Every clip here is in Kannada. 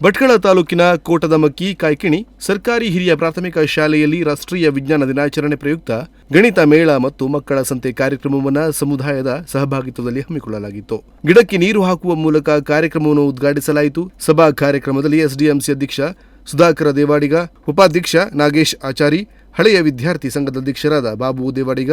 ಭಟ್ಕಳ ತಾಲೂಕಿನ ಕೋಟದಮಕ್ಕಿ ಕಾಯ್ಕಿಣಿ ಸರ್ಕಾರಿ ಹಿರಿಯ ಪ್ರಾಥಮಿಕ ಶಾಲೆಯಲ್ಲಿ ರಾಷ್ಟ್ರೀಯ ವಿಜ್ಞಾನ ದಿನಾಚರಣೆ ಪ್ರಯುಕ್ತ ಗಣಿತ ಮೇಳ ಮತ್ತು ಮಕ್ಕಳ ಸಂತೆ ಕಾರ್ಯಕ್ರಮವನ್ನು ಸಮುದಾಯದ ಸಹಭಾಗಿತ್ವದಲ್ಲಿ ಹಮ್ಮಿಕೊಳ್ಳಲಾಗಿತ್ತು. ಗಿಡಕ್ಕೆ ನೀರು ಹಾಕುವ ಮೂಲಕ ಕಾರ್ಯಕ್ರಮವನ್ನು ಉದ್ಘಾಟಿಸಲಾಯಿತು. ಸಭಾ ಕಾರ್ಯಕ್ರಮದಲ್ಲಿ ಎಸ್ಡಿಎಂಸಿ ಅಧ್ಯಕ್ಷ ಸುಧಾಕರ ದೇವಾಡಿಗ, ಉಪಾಧ್ಯಕ್ಷ ನಾಗೇಶ್ ಆಚಾರಿ, ಹಳೆಯ ವಿದ್ಯಾರ್ಥಿ ಸಂಘದ ಅಧ್ಯಕ್ಷರಾದ ಬಾಬು ದೇವಾಡಿಗ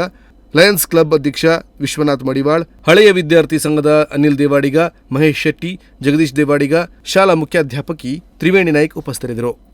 ಲಯನ್ಸ್ ಕ್ಲಬ್ ಅಧ್ಯಕ್ಷ ವಿಶ್ವನಾಥ್ ಮಡಿವಾಳ್, ಹಳೆಯ ವಿದ್ಯಾರ್ಥಿ ಸಂಘದ ಅನಿಲ್ ದೇವಾಡಿಗ, ಮಹೇಶ್ ಶೆಟ್ಟಿ, ಜಗದೀಶ್ ದೇವಾಡಿಗ, ಶಾಲಾ ಮುಖ್ಯಾಧ್ಯಾಪಕಿ ತ್ರಿವೇಣಿ ನಾಯ್ಕ್ ಉಪಸ್ಥಿತರಿದ್ದರು.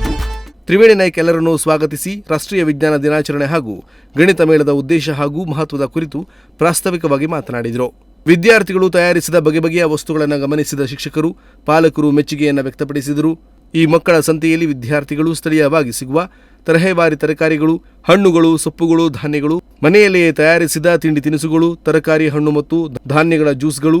ತ್ರಿವೇಣಿ ನಾಯ್ಕ ಎಲ್ಲರನ್ನೂ ಸ್ವಾಗತಿಸಿ ರಾಷ್ಟ್ರೀಯ ವಿಜ್ಞಾನ ದಿನಾಚರಣೆ ಹಾಗೂ ಗಣಿತ ಮೇಳದ ಉದ್ದೇಶ ಹಾಗೂ ಮಹತ್ವದ ಕುರಿತು ಪ್ರಾಸ್ತಾವಿಕವಾಗಿ ಮಾತನಾಡಿದರು. ವಿದ್ಯಾರ್ಥಿಗಳು ತಯಾರಿಸಿದ ಬಗೆ ಬಗೆಯ ವಸ್ತುಗಳನ್ನು ಗಮನಿಸಿದ ಶಿಕ್ಷಕರು ಪಾಲಕರು ಮೆಚ್ಚುಗೆಯನ್ನು ವ್ಯಕ್ತಪಡಿಸಿದರು. ಈ ಮಕ್ಕಳ ಸಂತೆಯಲ್ಲಿ ವಿದ್ಯಾರ್ಥಿಗಳು ಸ್ಥಳೀಯವಾಗಿ ಸಿಗುವ ತರಹೇವಾರಿ ತರಕಾರಿಗಳು, ಹಣ್ಣುಗಳು, ಸೊಪ್ಪುಗಳು, ಧಾನ್ಯಗಳು, ಮನೆಯಲ್ಲಿಯೇ ತಯಾರಿಸಿದ ತಿಂಡಿ ತಿನಿಸುಗಳು, ತರಕಾರಿ ಹಣ್ಣು ಮತ್ತು ಧಾನ್ಯಗಳ ಜ್ಯೂಸ್ಗಳು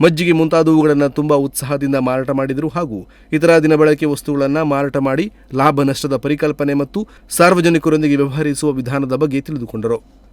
ಮಜ್ಜಿಗೆ ಮುಂತಾದವುಗಳನ್ನು ತುಂಬಾ ಉತ್ಸಾಹದಿಂದ ಮಾರಾಟ ಮಾಡಿದರು ಹಾಗೂ ಇತರ ದಿನಬಳಕೆ ವಸ್ತುಗಳನ್ನು ಮಾರಾಟ ಮಾಡಿ ಲಾಭ ನಷ್ಟದ ಪರಿಕಲ್ಪನೆ ಮತ್ತು ಸಾರ್ವಜನಿಕರೊಂದಿಗೆ ವ್ಯವಹರಿಸುವ ವಿಧಾನದ ಬಗ್ಗೆ ತಿಳಿದುಕೊಂಡರು.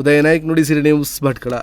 ಉದಯ ನಾಯ್ಕ್ ನುಡಿಸಿರಿ ನ್ಯೂಸ್ ಭಟ್ಕಳ.